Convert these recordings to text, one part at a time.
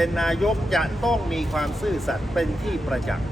เป็นนายกจะต้องมีความซื่อสัตย์เป็นที่ประจักษ์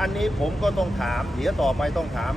อันนี้ผมก็ต้องถาม เดี๋ยวต่อไปต้องถาม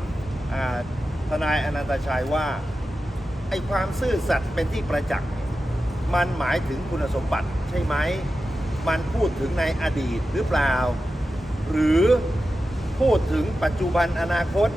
ทนายอนันตชัยว่าไอ้ความซื่อสัตย์เป็นที่ประจักษ์มันหมายถึงคุณสมบัติใช่ไหม มันพูดถึงในอดีตหรือเปล่า หรือพูดถึงปัจจุบันอนาคต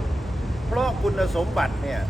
เพราะคุณสมบัติเนี่ย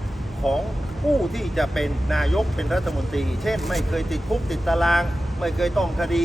ของผู้ที่จะเป็นนายกเป็นรัฐมนตรี เช่น ไม่เคยติดคุกติดตาราง ไม่เคยต้องคดี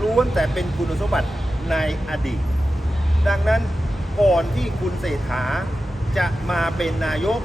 ล้วนแต่เป็นคุณสมบัติในอดีต ดังนั้นก่อนที่คุณเศรษฐาจะมาเป็นนายก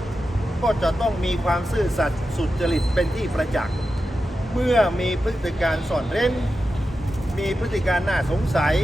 ก็จะต้องมีความซื่อสัตย์สุจริตเป็นที่ประจักษ์ เมื่อมีพฤติการซ่อนเร้น มีพฤติการน่าสงสัย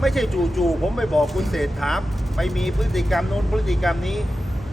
ไม่ใช่จู่ๆผมไปบอกคุณเศรษฐาไปมีพฤติกรรมโน้นพฤติกรรมนี้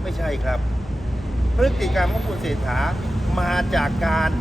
ไม่ใช่ครับ พฤติกรรมของคุณเศรษฐามาจากการ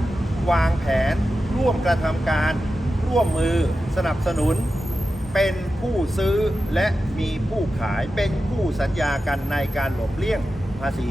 วางแผนร่วมกระทำการ ร่วมมือสนับสนุน เป็นผู้ซื้อและมีผู้ขายเป็นผู้สัญญากันในการหลบเลี่ยงภาษี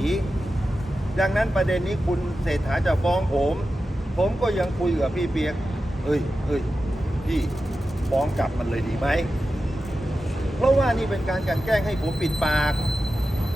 ดังนั้นประเด็นนี้คุณเศรษฐาจะฟ้องผม ผมก็ยังคุยกับพี่เปียกเอ้ยเอ้ยพี่ฟ้องกลับมันเลยดีไหม เพราะว่านี่เป็นการกันแกล้งให้ผมปิดปาก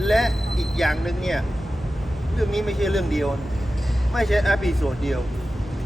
และอีกอย่างหนึ่งเนี่ยเรื่องนี้ไม่ใช่เรื่องเดียว ไม่ใช่อพิโซดเดียว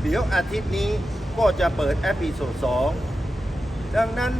เดี๋ยวอาทิตย์นี้ ก็จะเปิดแอพิโซดสองดังนั้น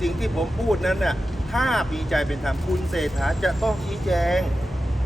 สิ่งที่ผมพูดนั้นน่ะถ้ามีใจเป็นธรรมคุณเศรษฐาจะต้องชี้แจง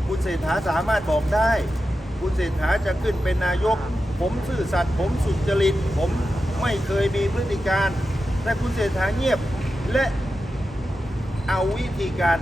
คุณเศรษฐาสามารถบอกได้ คุณเศรษฐาจะขึ้นเป็นนายก ผมซื่อสัตย์ผมสุจริต ผมไม่เคยมีพฤติการ แต่คุณเศรษฐาเงียบและเอาวิธีการ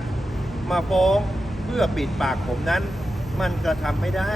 มาฟ้องเพื่อปิดปากผมนั้น มันกระทำไม่ได้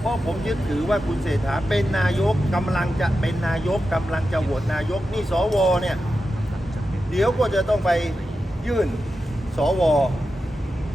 เพราะผมยึดถือว่าคุณเศรษฐาเป็นนายกกำลังจะเป็นนายกกำลังจะโหวตนายกนี่สวเนี่ย เดี๋ยวก็จะต้องไปยื่นสว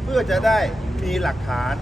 เพื่อจะได้มีหลักฐาน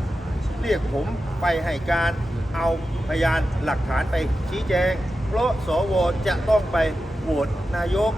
เรียกผมไปให้การเอาพยานหลักฐานไปชี้แจง เพราะสวจะต้องไปโหวตนายก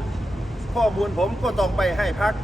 ข้อมูลผมก็ต้องไปให้พัก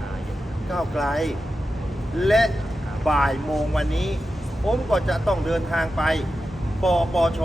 ก้าวไกล และบ่ายโมงวันนี้ ผมก็จะต้องเดินทางไป ปปช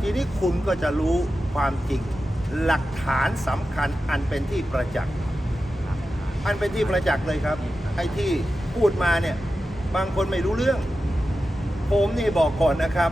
ทีนี้คุณก็จะรู้ความจริง หลักฐานสำคัญอันเป็นที่ประจักษ์ อันเป็นที่ประจักษ์เลยครับ ไอ้ที่พูดมาเนี่ย บางคนไม่รู้เรื่อง ผมนี่บอกก่อนนะครับ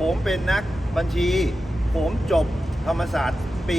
ผมเป็นนักบัญชี ผมจบธรรมศาสตร์ปี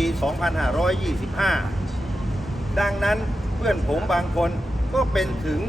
2525 ดังนั้นเพื่อนผมบางคนก็เป็นถึง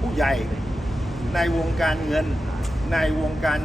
ผู้ใหญ่ในวงการเงิน ในวงการ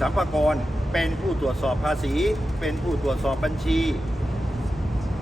สัมภากรเป็นผู้ตรวจสอบภาษี เป็นผู้ตรวจสอบบัญชี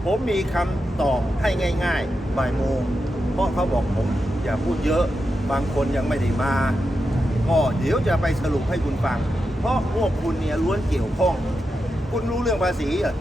ผมมีคำตอบให้ง่าย ๆ บ่ายโมง เพราะเขาบอกผมอย่าพูดเยอะ บางคนยังไม่ได้มา ก็เดี๋ยวจะไปสรุปให้คุณฟัง เพราะพวกคุณเนี่ยล้วนเกี่ยวข้อง คุณรู้เรื่องภาษีเหรอ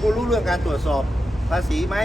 คุณรู้เรื่องการตรวจสอบภาษีไหม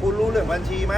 คุณรู้เรื่องบัญชีไหม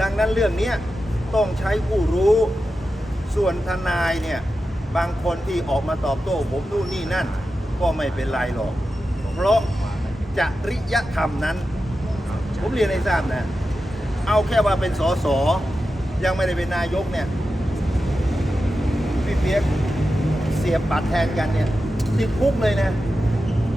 ดังนั้นเรื่องนี้ต้องใช้ผู้รู้ ส่วนทนายเนี่ย บางคนที่ออกมาตอบโต้ผมนู่นนี่นั่น ก็ไม่เป็นไรหรอก เพราะจริยธรรมนั้น ผมเรียนให้ทราบนะ เอาแค่ว่าเป็นสสยังไม่ได้เป็นนายกเนี่ยพี่เปียกเสียบบัตรแทนกันเนี่ยติดคุกเลยนะ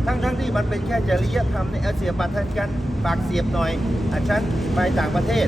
ทั้งทั้งที่มันเป็นแค่จริยธรรมเนี่ยเอาเสียบบัตรแทนกันปากเสียบหน่อยอาฉันไปต่างประเทศ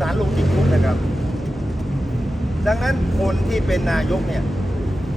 ศาลลงติดคุกนะครับ ดังนั้นคนที่เป็นนายกเนี่ย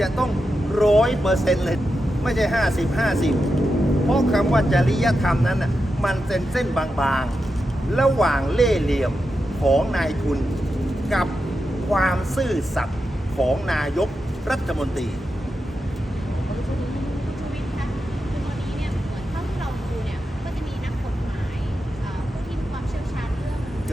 จะต้องร้อยเปอร์เซ็นต์เลย ไม่ใช่ห้าสิบห้าสิบเพราะคำว่าจริยธรรมนั้นน่ะมันเป็นเส้นบางๆ ระหว่างเล่ห์เหลี่ยมของนายทุนกับความซื่อสัตย์ของนายกรัฐมนตรีคุณชูวิ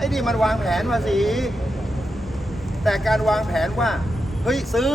ไอ้นี่มันวางแผนภาษีแต่การวางแผนว่าเฮ้ยซื้อ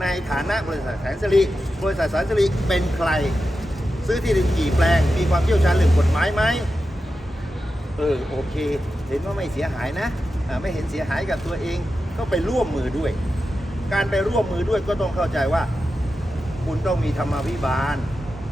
ในฐานะบริษัทแสนสิริบริษัทแสนสิริเป็นใคร ซื้อที่ดินกี่แปลง มีความเชี่ยวชาญเรื่องกฎหมายไหมเออโอเค เห็นว่าไม่เสียหายนะไม่เห็นเสียหายกับตัวเองก็ไปร่วมมือด้วย การไปร่วมมือด้วยก็ต้องเข้าใจว่า คุณต้องมีธรรมาภิบาล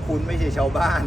คุณไม่ใช่ชาวบ้าน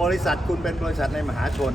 บริษัทคุณเป็นบริษัทในมหาชน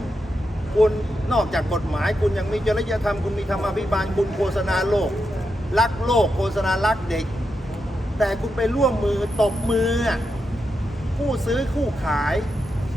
คุณนอกจากกฎหมาย คุณยังมีจริยธรรมคุณมีธรรมาภิบาลคุณโฆษณาโลกรักโลกโฆษณารักเด็ก แต่คุณไปร่วมมือตบมืออะคู่ซื้อคู่ขาย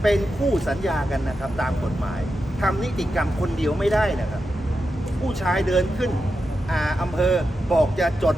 เป็นคู่สัญญากันนะครับ ตามกฎหมายทำนิติกรรมคนเดียวไม่ได้นะครับ ผู้ชายเดินขึ้นอ่าอำเภอบอกจะจด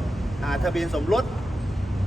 ทะเบียนสมรส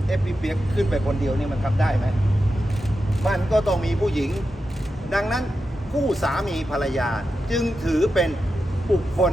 เอฟพีเปียกขึ้นไปคนเดียวนี่มันทำได้ไหมมันก็ต้องมีผู้หญิง ดังนั้น คู่สามีภรรยา จึงถือเป็นบุคคล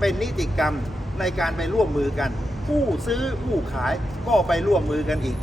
เป็นนิติกรรมในการไปร่วมมือกัน ผู้ซื้อผู้ขายก็ไปร่วมมือกันอีก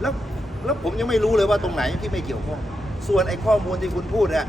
แล้วแล้วผมยังไม่รู้เลยว่าตรงไหนที่ไม่เกี่ยวข้อง ส่วนไอ้ข้อมูลที่คุณพูดเนี่ย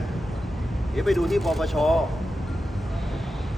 เดี๋ยวไปดูที่ปปช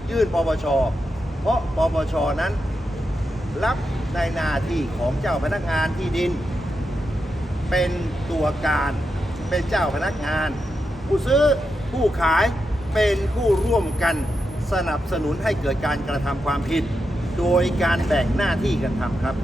ยื่นปปช เพราะปปชนั้น รับในหนาที่ของเจ้าพนักงานที่ดิน เป็นตัวการ เป็นเจ้าพนักงาน ผู้ซื้อผู้ขายเป็นผู้ร่วมกันสนับสนุนให้เกิดการกระทำความผิด โดยการแบ่งหน้าที่กันทำครับ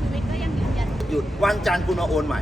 ชีวิตก็ยังยืนยันหยุดวันจันทร์คุณมาโอนใหม่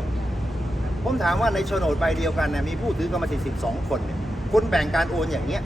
ผมถามว่าในโฉนดใบเดียวกันเนี่ยมีผู้ถือกรรมสิทธิ์12 คนเนี่ยคุณแบ่งการโอนอย่างเงี้ย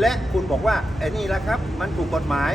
และคุณบอกว่าไอ้นี่แหละครับ มันถูกกฎหมาย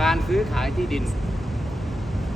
การซื้อขายที่ดิน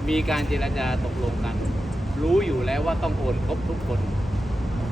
มีการเจรจาตกลงกัน รู้อยู่แล้วว่าต้องโอนครบทุกคน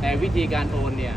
แต่วิธีการโอนเนี่ย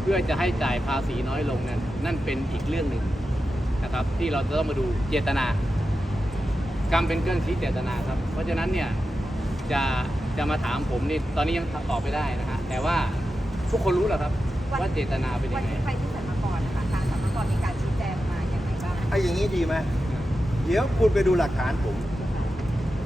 เพื่อจะให้จ่ายภาษีน้อยลงนั้นนั่นเป็นอีกเรื่องหนึ่งนะครับ ที่เราจะต้องมาดูเจตนากรรมเป็นเครื่องชี้เจตนาครับ เพราะฉะนั้นเนี่ยจะจะมาถามผมนี่ตอนนี้ยังตอบไม่ได้นะฮะแต่ว่าทุกคนรู้แล้วครับ ว่าเจตนาเป็นวัยันงไง ที่ไปที่สรรพากรนะคะทางสรรพากรมีการชี้แจงมาอย่างไรบ้าง ไอ้อย่างนี้ดีไหมเดี๋ยวคุณไปดูหลักฐานผม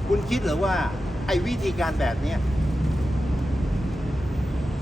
คุณคิดเหรือว่าไอ้วิธีการแบบเนี้ย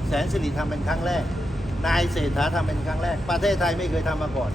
แสนสิริทำเป็นครั้งแรก นายเศรษฐาทำเป็นครั้งแรก ประเทศไทยไม่เคยทำมาก่อน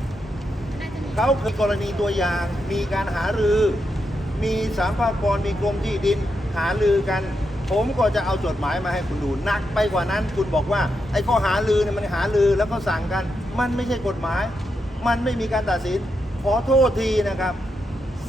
น่าจะมีเขาคือกรณีตัวอย่าง มีการหารือ มีสามภาคกรมีกรมที่ดิน หารือกัน ผมก็จะเอาจดหมายมาให้คุณดูหนักไปกว่านั้น คุณบอกว่า ไอ้ข้อหารือเนี่ยมันหารือแล้วก็สั่งกัน มันไม่ใช่กฎหมาย มันไม่มีการตัดสิน ขอโทษทีนะครับ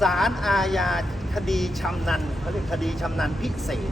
ศาลอาญา คดีชำนันเขาเรียกคดีชำนันพิเศษ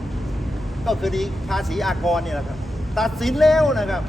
ก็คือคดีภาษีอากรเนี่ยแหละครับ ตัดสินแล้วนะครับ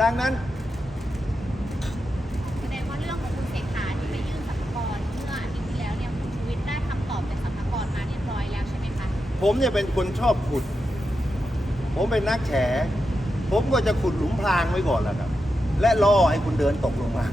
ดังนั้นแสดงว่าเรื่องของคุณเศรษฐาที่ไปยื่นสรรพากรเมื่ออาทิตย์ที่แล้วเนี่ยคุณชูวิทย์ได้คำตอบจากสรรพากรมาเรียบร้อยแล้วใช่ไหมคะ ผมเนี่ยเป็นคนชอบขุด ผมเป็นนักแฉ ผมก็จะขุดหลุมพรางไว้ก่อนแหละครับ และรอให้คุณเดินตกลงมา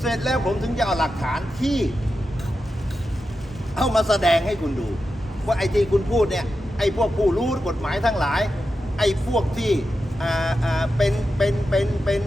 เสร็จแล้วผมถึงจะเอาหลักฐานที่ เอามาแสดงให้คุณดู ว่าไอ้ที่คุณพูดเนี่ยไอ้พวกผู้รู้กฎหมายทั้งหลาย ไอ้พวกที่อ่าอ่าเป็นเป็นเป็นเป็น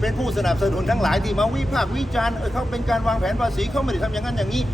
เป็นผู้สนับสนุนทั้งหลายที่มาวิพากษ์วิจารณ์เออเขาเป็นการวางแผนภาษีเขาไม่ได้ทำอย่างนั้นอย่างนี้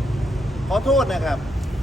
ขอโทษนะครับ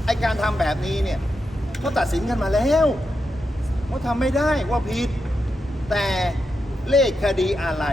ไอการทำแบบนี้เนี่ยเขาตัดสินกันมาแล้วว่าทำไม่ได้ว่าผิด แต่เลขคดีอะไร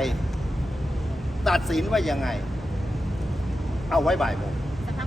ตัดสินว่ายังไง เอาไว้บ่ายโมง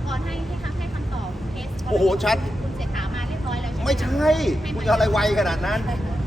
กรให้ให้คำให้คำตอบเคสโอ้โหชัด คุณเศรษฐามาเรียบร้อยแล้วใช่ไหมไม่ใช่ คุณจะอะไรไวขนาดนั้น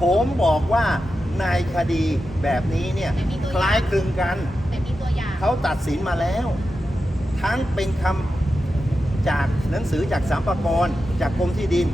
ผมบอกว่าในคดีแบบนี้เนี่ยคล้ายคลึงกัน แต่มีตัวอย่างเขาตัดสินมาแล้ว ทั้งเป็นคำจากหนังสือจากสามปกรจากกรมที่ดิน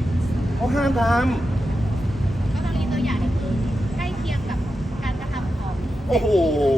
เขาห้ามทก็กรณีตัวอย่างนี่คือใกล้เคียงกับการกระทำของโอ้โห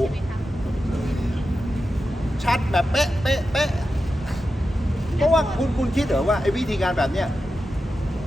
ใช่ไหมคะำชัดแบบเป๊ะเป๊ะเป๊ะ เพราะว่าคุณคุณคิดเหรอว่าไอ้วิธีการแบบเนี้ย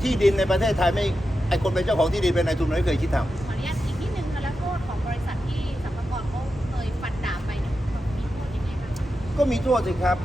ที่ดินในประเทศไทยไม่ไอ้คนเป็นเจ้าของที่ดินเป็นนายทุนไม่เคยคิดทำขออนุญาตอีกนิดนึงค่ะแล้วโทษของบริษัทที่สรรพากรเขาเคยฟันดาบไปเนี่ยมีโทษยังไงบ้างก็มีโทษสิครับ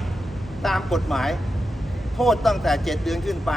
ตามกฎหมาย โทษตั้งแต่ 7 เดือนขึ้นไป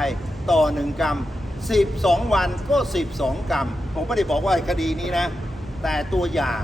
ต่อ 1 กรรม 12 วันก็ 12 กรรม ผมไม่ได้บอกว่าคดีนี้นะ แต่ตัวอย่าง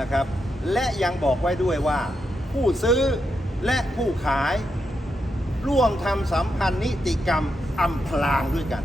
นะครับ และยังบอกไว้ด้วยว่า ผู้ซื้อและผู้ขาย ร่วมทำสัมพันธ์นิติกรรมอำพรางด้วยกัน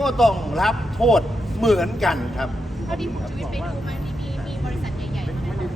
ก็ต้องรับโทษเหมือนกันครับเท่าที่คุณชีวิตไปดูมานี่มีมีบริษัทใหญ่ๆเท่านั้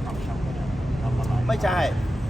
นไม่ใช่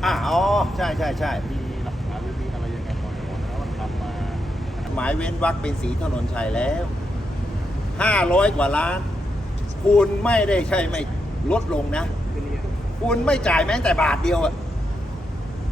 อ่าอ๋อใช่ใช่ใช่มีหลักฐานหรือมีอะไรยังไงพอจะบอกนะว่าทำมาหมายเว้นวักเป็นสีถนนชัยแล้ว500กว่าล้าน คุณไม่ได้ใช่ไม่ลดลงนะ คุณไม่จ่ายแม้แต่บาทเดียวอะ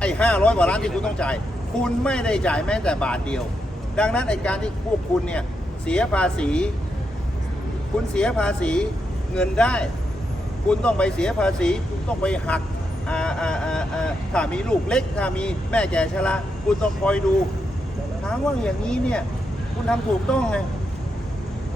ไอ้500กว่าล้านที่คุณต้องจ่าย คุณไม่ได้จ่ายแม้แต่บาทเดียว ดังนั้นไอการที่พวกคุณเนี่ยเสียภาษี คุณเสียภาษีเงินได้ คุณต้องไปเสียภาษี คุณต้องไปหักถ้ามีลูกเล็ก ถ้ามีแม่แก่ชราคุณต้องคอยดูถามว่าอย่างนี้เนี่ย คุณทำถูกต้องไง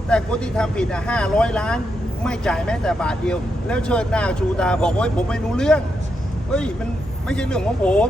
แต่คนที่ทำผิดอะห้าร้อยล้าน ไม่จ่ายแม้แต่บาทเดียว แล้วเชิดหน้าชูตาบอกว่าผมไม่รู้เรื่อง เฮ้ย มันไม่ใช่เรื่องของผม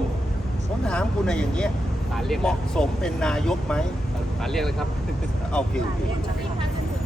ผมถามคุณนะอย่างเงี้ยศาลเรียกเหแล้วมาะสมเป็นนายกไหมศาลเรียกเลยครับ โอเคโอเคที่พักจนถึง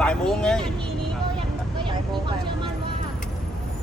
บ่ายโมงไง นาทีนี้ก็ยังก็ยังมีความเชื่อมั่นว่า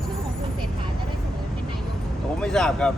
ชื่อของคุณเศรษฐาจะได้เสนอเป็นนายกผมไม่ทราบครับ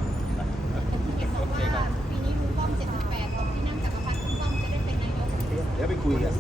เห็นบอกว่าปีนี้ลุงป้อม78ของที่นั่งจักรพรรดิลุงป้อมจะได้เป็นนายก เดี๋ยวไปคุยกัน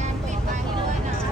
งานปิดตานี้ด้วยนะคะ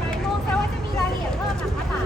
บ่ายโมงแปลว่าจะมีรายละเอียดเพิ่มเหรอคะป๋า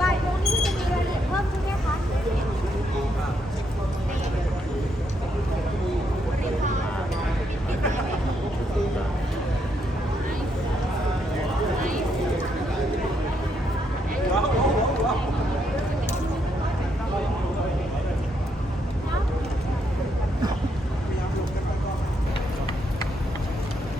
บ่ายโมงนี่คือจะมีรายละเอียดเพิ่มใช่ไหมคะ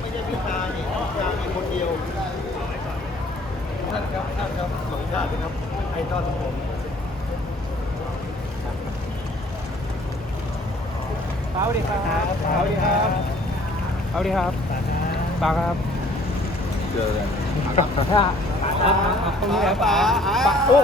ไม่ใช่พิการนี่พิการมีคนเดียว ท่านครับท่านครับขออนุญาตนะครับไอดอลของผม สวัสดีครับสวัสดีครับสวัสดีครับปาครับ เจอกันป้าตรงนี้ครับป้าป้าโอ้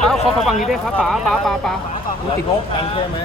เอาขอขอฟังนี้ด้วยครับป้าป้าป้าป้าเราติดลบกันใช่ไหม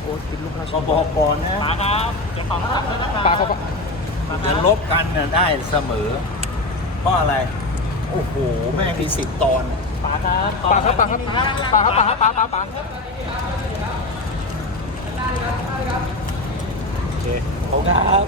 โอ้ติดลูกค้าก็บอกก่อนนะป้าครับเขาก็จะลบกันน่ะได้เสมอ เพราะอะไร โอ้โห แม่มีสิบตอนป้าครับป้าครับป้าครับป้าครับป้าครับป้าป้า คขอบคุณครั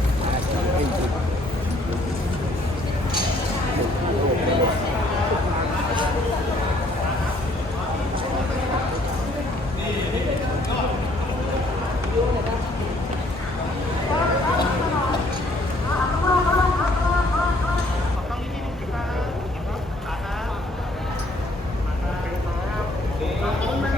บ